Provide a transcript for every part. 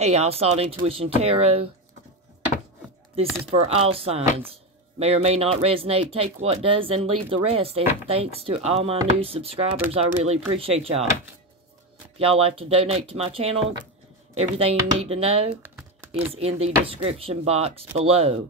Hey, y'all, Salt Intuition Tarot. This is for all signs. May or may not resonate. Take what does and leave the rest. And thanks to all my new subscribers. I really appreciate y'all. If y'all like to donate to my channel, everything you need to know is in the description box below.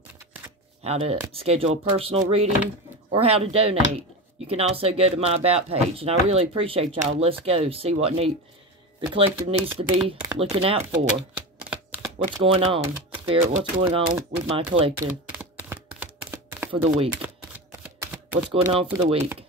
How to schedule a personal reading or how to donate. You can also go to my About page. And I really appreciate y'all. Let's go see what need, the collective needs to be looking out for. What's going on? Spirit, what's going on with my collective for the week? What's going on for the week?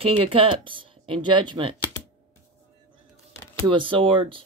King of Cups and Judgment. Two of Swords.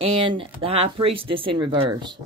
And the High Priestess in reverse.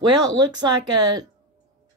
Well, it looks like a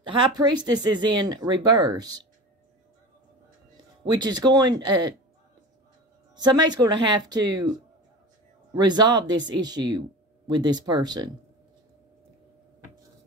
High Priestess is in reverse. Which is going... Uh, somebody's going to have to resolve this issue with this person.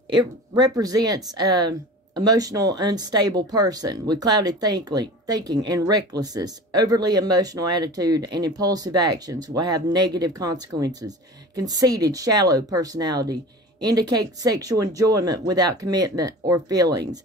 It represents an emotional, unstable person with clouded thinking, thinking and recklessness. Overly emotional attitude and impulsive actions will have negative consequences. Conceited, shallow personality indicate sexual enjoyment without commitment or feelings.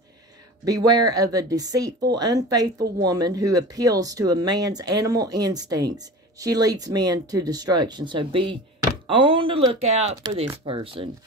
Beware of a deceitful, unfaithful woman who appeals to a man's animal instincts she leads men to destruction. So be on the lookout for this person.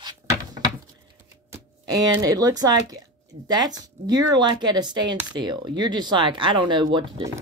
And it looks like that's, you're like at a standstill. You're just like, I don't know what to do.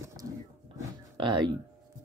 Uh,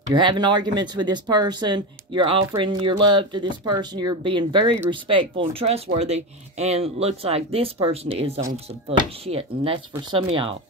you're having arguments with this person. You're offering your love to this person. You're being very respectful and trustworthy. And looks like this person is on some fuck shit. And that's for some of y'all.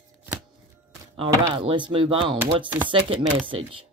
All right, let's move on. What's the second message?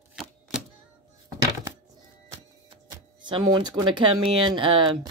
Someone's going to come in. Uh,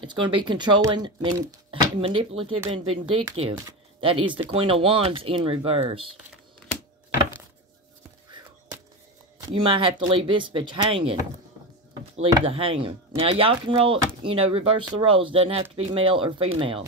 it's going to be controlling, man, manipulative, and vindictive. That is the Queen of Wands in reverse. You might have to leave this bitch hanging. Leave the hanger. Now, y'all can roll, you know, reverse the roles. Doesn't have to be male or female.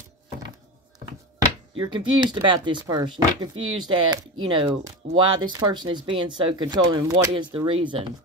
You're confused about this person. You're confused at, you know, why this person is being so controlling. What is the reason?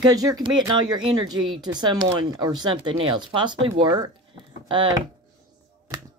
Because you're committing all your energy to someone or something else. Possibly work. Uh,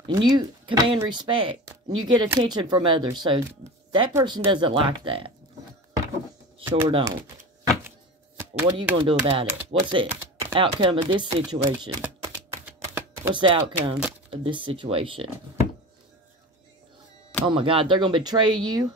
and you command respect. And you get attention from others. So that person doesn't like that. Sure don't. What are you going to do about it? What's the outcome of this situation? What's the outcome of this situation? Oh my God, they're going to betray you.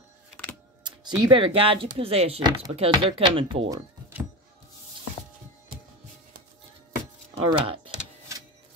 So you better guide your possessions because they're coming for them. All right.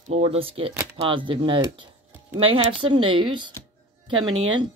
Lord, let's get positive note. You may have some news coming in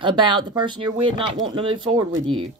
about the person you're with not wanting to move forward with you.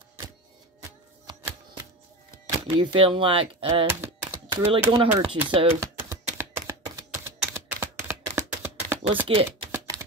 You're feeling like uh, it's really going to hurt you. So, let's get,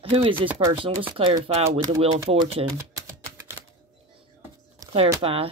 who is this person? Let's clarify with the Wheel of Fortune. Clarify.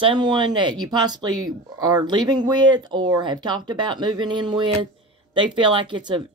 Someone that you possibly are living with or have talked about moving in with, they feel like it's a,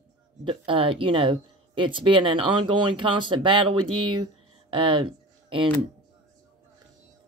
uh, you know, it's been an ongoing, constant battle with you, uh, and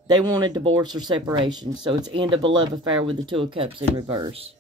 they want a divorce or separation. So it's end of a love affair with the Two of Cups in reverse.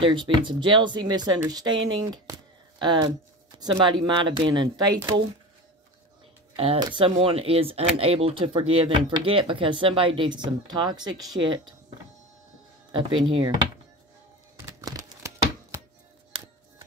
There's been some jealousy, misunderstanding. Uh, somebody might have been unfaithful uh, someone is unable to forgive and forget because somebody did some toxic shit up in here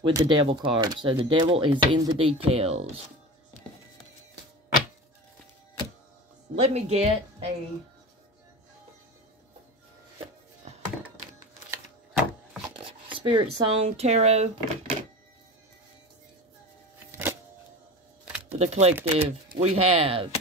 with the devil card. So the devil is in the details. Let me get a Spirit Song Tarot for the collective, we have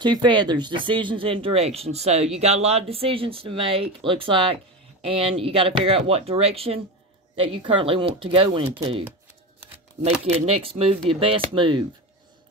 two feathers, decisions and directions. So you got a lot of decisions to make, looks like, and you got to figure out what direction that you currently want to go into. Make your next move your best move.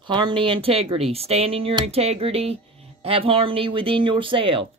Harmony, integrity. Stand in your integrity. Have harmony within yourself.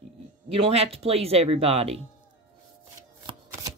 You don't have to please everybody.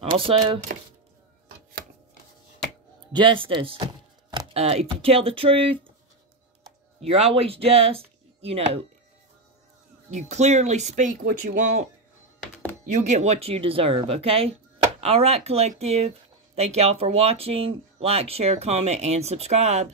Also, justice. Uh, if you tell the truth, you're always just, you know, you clearly speak what you want, you'll get what you deserve, okay? All right, collective. Thank y'all for watching. Like, share, comment, and subscribe.